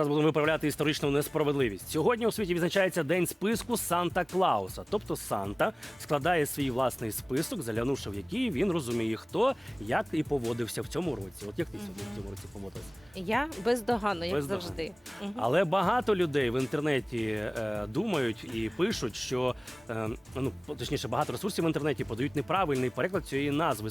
Зараз будемо виправляти історичну несправедливість. Сьогодні у світі відзначається день списку Санта Клауса. Тобто Санта складає свій власний список, заглянувши в який він розуміє, хто як і поводився в цьому році. От як ти сьогодні в цьому році поводився? Я бездоганно, як Бездоганно. завжди. Мгм. Але багато людей в інтернеті е, думають і пишуть, що е, ну точніше, багато ресурсів в інтернеті подають неправильний переклад цієї назви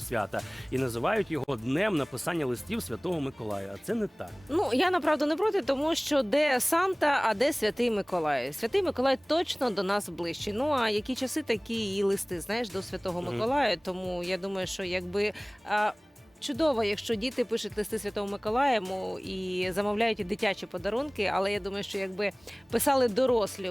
свята і називають його днем написання листів Святого Миколая. А це не так. Ну я направду не проти, тому що де Санта, а де Святий Миколай. Святий Миколай точно до нас ближчий. Ну а які часи, такі і листи, знаєш, до Святого. Миколая. Тому я думаю, що якби. А, Чудово, якщо діти пишуть листи Святого Миколая йому і замовляють і дитячі подарунки, але я думаю, що якби писали дорослі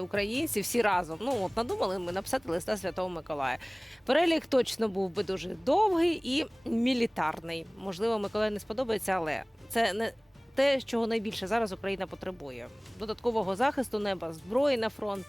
українці всі разом, ну от надумали ми написати листа Святого Миколая. Перелік точно був би дуже довгий і мілітарний. Можливо, Миколай не сподобається, але це не те, чого найбільше зараз Україна потребує: додаткового захисту неба, зброї на фронт.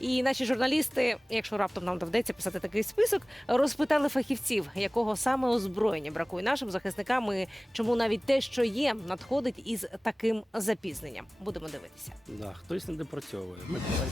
І наші журналісти, якщо раптом нам доведеться писати такий список, розпитали фахівців, якого саме озброєння бракує нашим захисникам, і чому навіть те, що є, надходить із таким запізненням. Будемо дивитися. Да, хтось не допрацьовує. Миколай.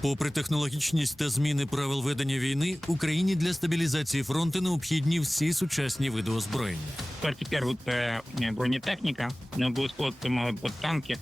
Попри технологічність та зміни правил ведення війни, Україні для стабілізації фронту необхідні всі сучасні види озброєння. Тепер тепер от, е, бронетехніка, не обов'язково це можуть бути танки,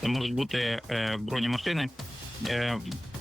це можуть бути е, бронемашини. Е,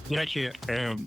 до речі,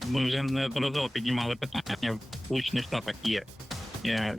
ми вже неодноразово піднімали питання. В Сполучених Штатах є,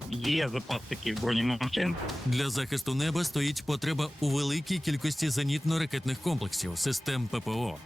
є запас таких бронемашин. Для захисту неба стоїть потреба у великій кількості зенітно-ракетних комплексів, систем ППО.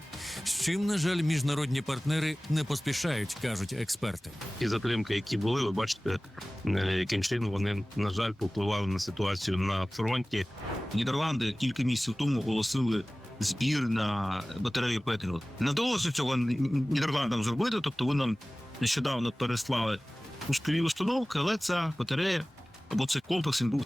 З чим, на жаль, міжнародні партнери не поспішають, кажуть експерти. ті затримки, які були, ви бачите, е, яким чином вони на жаль повпливали на ситуацію на фронті. Нідерланди кілька місяців тому оголосили збір на батарею Петріот. Не вдалося цього Нідерландам зробити, тобто вони нам нещодавно переслали пускові установки, але ця батарея або цей комплекс він був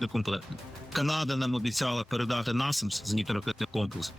некомплектний. Канада нам обіцяла передати NASAMS, зенітно-ракетний комплекс.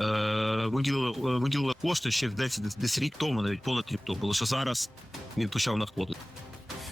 Е, виділили, виділили кошти ще десь, десь, десь рік тому, навіть понад рік тому, лише зараз він почав надходити.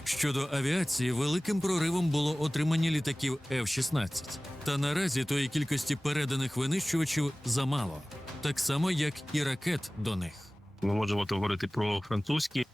Щодо авіації, великим проривом було отримання літаків F-16. Та наразі тої кількості переданих винищувачів замало, так само як і ракет до них. Ми можемо говорити про французькі е,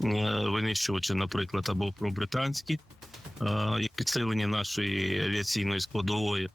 винищувачі, наприклад, або про британські, е, як підсилення нашої авіаційної складової.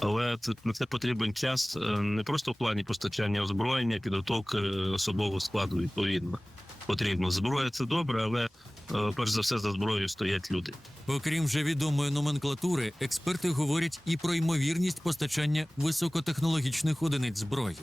Але це на це потрібен час е, не просто в плані постачання озброєння, підготовки особового складу відповідно. Потрібно зброя це добре, але е, перш за все за зброєю стоять люди. Окрім вже відомої номенклатури, експерти говорять і про ймовірність постачання високотехнологічних одиниць зброї.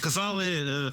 Казали е,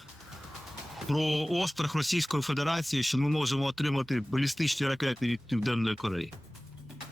про острах Російської Федерації, що ми можемо отримати балістичні ракети від Південної Кореї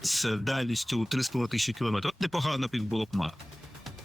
з дальністю 3,5 тисячі кілометрів. Непогано б було б мати.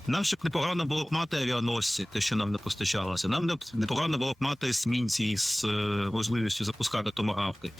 Нам ще б непогано було б мати авіаносці, те, що нам не постачалося. Нам непогано було б мати есмінці з е, можливістю запускати томагавки.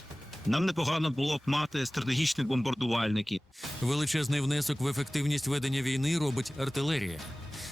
Нам непогано було б мати стратегічні бомбардувальники. Величезний внесок в ефективність ведення війни робить артилерія.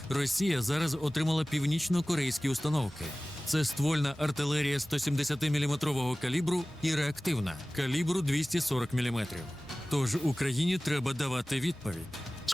Росія зараз отримала північно-корейські установки. Це ствольна артилерія 170-мм калібру і реактивна калібру 240 мм. Тож Україні треба давати відповідь.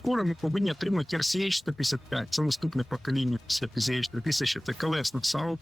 Скоро ми повинні отримати RCH 155. Це наступне покоління після PCH 3000. Це колесна САУ,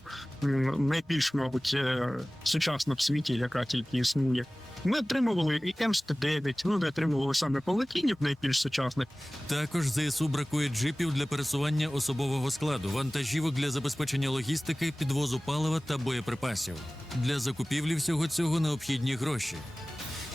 найбільш, мабуть, е, сучасна в світі, яка тільки існує. Ми отримували і М109, ну не отримували саме палатінів найбільш сучасних. Також ЗСУ бракує джипів для пересування особового складу, вантажівок для забезпечення логістики, підвозу палива та боєприпасів. Для закупівлі всього цього необхідні гроші.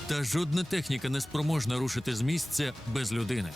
Та жодна техніка не спроможна рушити з місця без людини.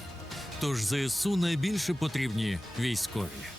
Тож ЗСУ найбільше потрібні військові.